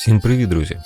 Всім привіт, друзі!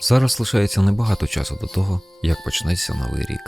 Зараз лишається небагато часу до того, як почнеться новий рік.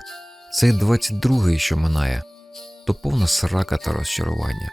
Цей 22-й, що минає, то повна срака та розчарування.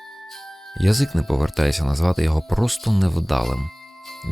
Язик не повертається назвати його просто невдалим.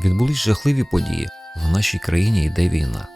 Відбулись жахливі події. В нашій країні йде війна.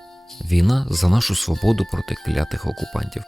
Війна за нашу свободу проти клятих окупантів.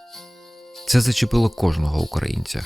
Це зачепило кожного українця.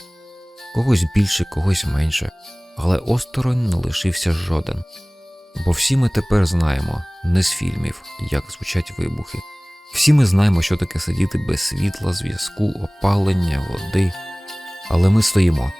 Когось більше, когось менше, але осторонь не лишився жоден. Бо всі ми тепер знаємо не з фільмів, як звучать вибухи. Всі ми знаємо, що таке сидіти без світла, зв'язку, опалення, води. Але ми стоїмо.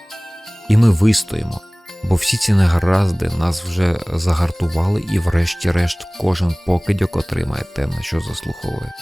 І ми вистоїмо, бо всі ці негаразди нас вже загартували, і врешті-решт кожен покидьок отримає те, на що заслуховує.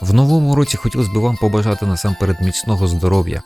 В новому році хотілося б вам побажати насамперед міцного здоров'я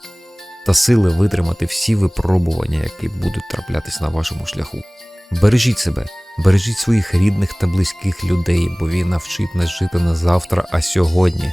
та сили витримати всі випробування, які будуть траплятись на вашому шляху. Бережіть себе, бережіть своїх рідних та близьких людей, бо війна вчить нас жити не завтра, а сьогодні.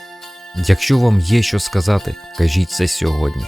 Якщо вам є що сказати, кажіть це сьогодні.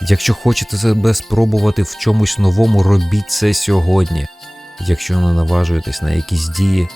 Якщо хочете себе спробувати в чомусь новому, робіть це сьогодні. Якщо не наважуєтесь на якісь дії,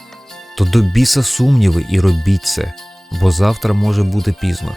то до біса сумніви і робіть це, бо завтра може бути пізно.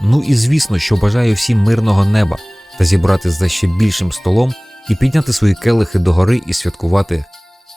Ну і звісно, що бажаю всім мирного неба та зібрати за ще більшим столом і підняти свої келихи догори і святкувати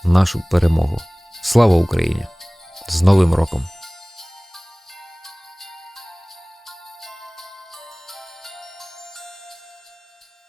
нашу перемогу. Слава Україні! З Новим роком!